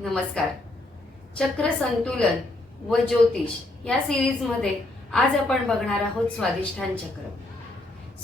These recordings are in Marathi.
नमस्कार. चक्र संतुलन व ज्योतिष या सिरीजमध्ये आज आपण बघणार आहोत स्वादिष्ठान चक्र.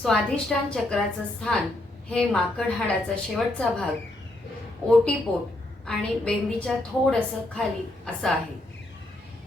स्वादिष्ठान चक्राचं स्थान हे माकड हाडाचा शेवटचा भाग ओटीपोट आणि बेंबीच्या थोडंसं खाली असं आहे.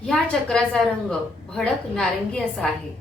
ह्या चक्राचा रंग भडक नारंगी असा आहे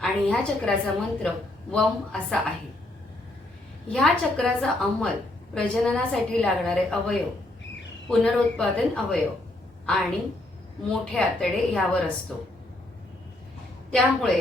आणि ह्या चक्राचा मंत्र वम असा आहे. ह्या चक्राचा अंमल प्रजननासाठी लागणारे अवयव पुनरुत्पादन अवयव आणि मोठे आतडे यावर असतो. त्यामुळे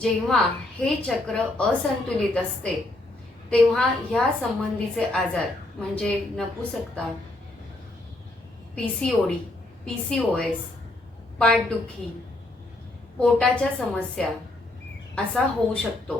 जेव्हा हे चक्र असंतुलित असते तेव्हा ह्या संबंधीचे आजार म्हणजे नपुसकता P C O D P C O S पाठदुखी पोटाच्या समस्या असा होऊ शकतो.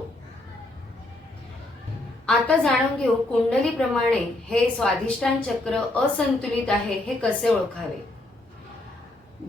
आता जाणून घेऊ कुंडलीप्रमाणे हे स्वाधिष्ठान चक्र असंतुलित आहे हे कसे ओळखावे?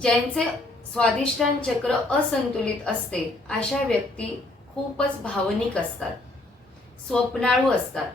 ज्यांचे स्वाधिष्ठान चक्र असंतुलित असते अशा व्यक्ती खूपच भावनिक असतात स्वप्नाळू असतात.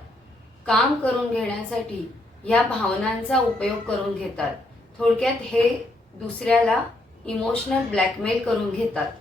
काम करून घेण्यासाठी या भावनांचा उपयोग करून घेतात. थोडक्यात हे दुसऱ्याला इमोशनल ब्लॅकमेल करून घेतात.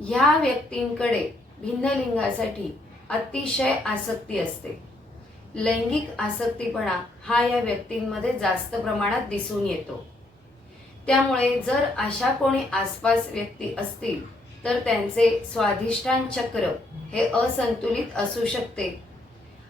ह्या व्यक्तींकडे भिन्न लिंगासाठी अतिशय आसक्ती असते. लैंगिक आसक्तीपणा हा या व्यक्तींमध्ये जास्त प्रमाणात दिसून येतो. त्यामुळे जर अशा कोणी आसपास व्यक्ती असतील तर त्यांचे स्वाधिष्ठान चक्र हे असंतुलित असू शकते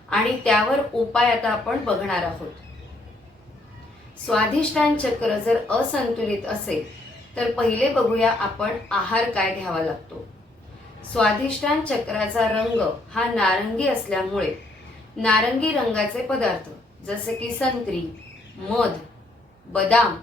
आणि त्यावर उपाय आता आपण बघणार आहोत. स्वाधिष्ठान चक्र जर असंतुलित असेल तर पहिले बघूया आपण आहार काय घ्यावा लागतो. स्वादिष्टान चक्राचा रंग हा नारंगी असल्यामुळे नारंगी रंगाचे पदार्थ जसे की संत्री मध बदाम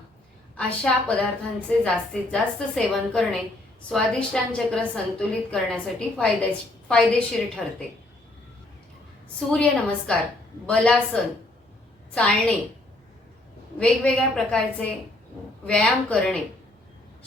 अशा पदार्थांचे जास्तीत जास्त सेवन करणे स्वादिष्टान चक्र संतुलित करण्यासाठी फायदेश फायदेशीर ठरते. सूर्य नमस्कार बलासन चालणे वेगवेगळ्या प्रकारचे व्यायाम करणे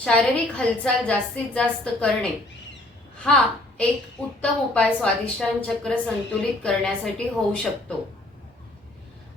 शारीरिक हालचाल जास्तीत जास्त करणे हा एक उत्तम उपाय स्वादिष्टान चक्र संतुलित करण्यासाठी होऊ शकतो.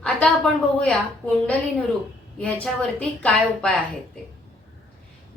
आता आपण बघूया कुंडली नुरूप ह्याच्यावरती काय उपाय आहेत ते.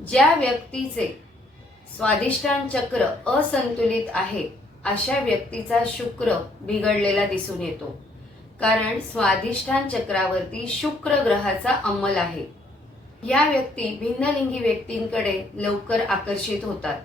ज्या व्यक्तीचे स्वादिष्टान चक्र असंतुलित आहे अशा व्यक्तीचा शुक्र बिघडलेला दिसून येतो. कारण स्वादिष्ठान चक्रावरती शुक्र ग्रहाचा अंमल आहे. या व्यक्ती भिन्नलिंगी व्यक्तींकडे लवकर आकर्षित होतात.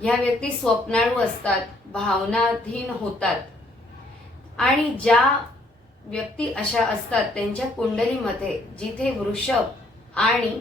ह्या व्यक्ती स्वप्नाळू असतात भावनाधीन होतात. आणि ज्या व्यक्ती अशा असतात त्यांच्या कुंडलीमध्ये जिथे वृषभ आणि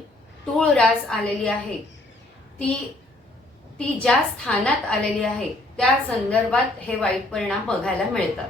तूळ रास आलेली आहे ती ती ज्या स्थानात आलेली आहे त्या संदर्भात हे वाईट परिणाम बघायला मिळतात.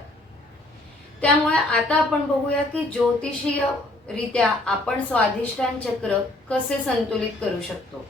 त्यामुळे आता आपण बघूया की ज्योतिषीय रित्या आपण स्वाधिष्ठान चक्र कसे संतुलित करू शकतो.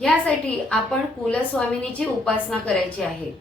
यासाठी आपण कुलस्वामिनीची उपासना करायची आहे.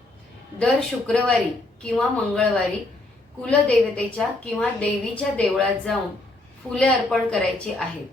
दर शुक्रवारी किंवा मंगळवारी कुलदेवतेच्या किंवा देवीच्या देवळात जाऊन फुले अर्पण करायची आहेत.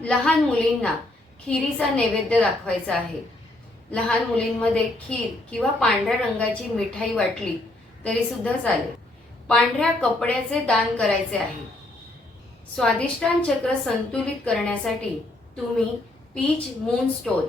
लहान मुलींना खिरीचा नैवेद्य दाखवायचा आहे. लहान मुलींमध्ये खीर किंवा पांढऱ्या रंगाची मिठाई वाटली तरी सुद्धा चालेल. पांढऱ्या कपड्याचे दान करायचे आहे. स्वादिष्टान चक्र संतुलित करण्यासाठी तुम्ही पीच मूनस्टोन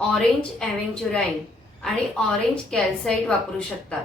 ऑरेंज ॲव्हेंच्युराईन आणि ऑरेंज कॅल्साईट वापरू शकता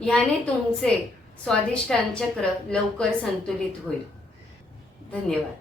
याने तुमचे स्वादिष्टान चक्र लवकर संतुलित होईल. धन्यवाद.